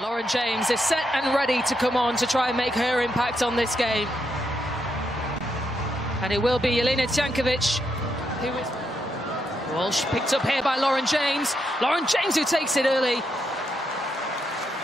Lauren James is set and ready to come on to try and make her impact on this game. And it will be Jelena Jankovic who is... Walsh picked up here by Lauren James. Lauren James who takes it early.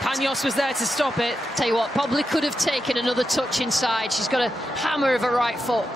Panos was there to stop it. Tell you what, probably could have taken another touch inside. She's got a hammer of her right foot.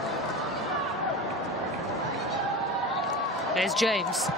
There's James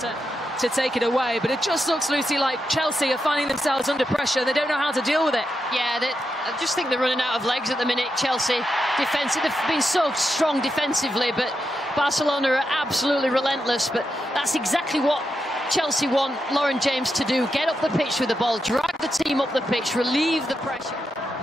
to, to take it away, but it just looks, Lucy, like Chelsea are finding themselves under pressure. They don't know how to deal with it. Yeah, they, I just think they're running out of legs at the minute, Chelsea. Defensive, they've been so strong defensively, but Barcelona are absolutely relentless. But that's exactly what Chelsea want Lauren James to do. Get up the pitch with the ball, drag the team up the pitch, relieve the pressure.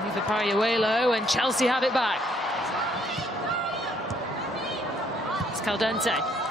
Leave Eva Paralluelo and Chelsea have it back. It's Caldentey.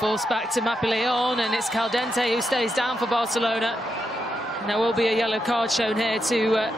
Forced back to Mapi León, and it's Caldentey who stays down for Barcelona. And there will be a yellow card shown here to uh,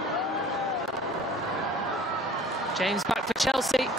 James back for Chelsea.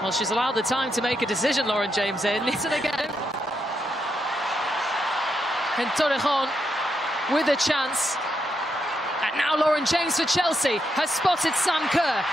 Well, she's allowed the time to make a decision, Lauren James in. It again. And Torrejon with a chance. And now Lauren James for Chelsea has spotted Sam Kerr.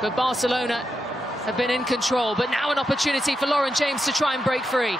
But Barcelona have been in control. But now an opportunity for Lauren James to try and break free.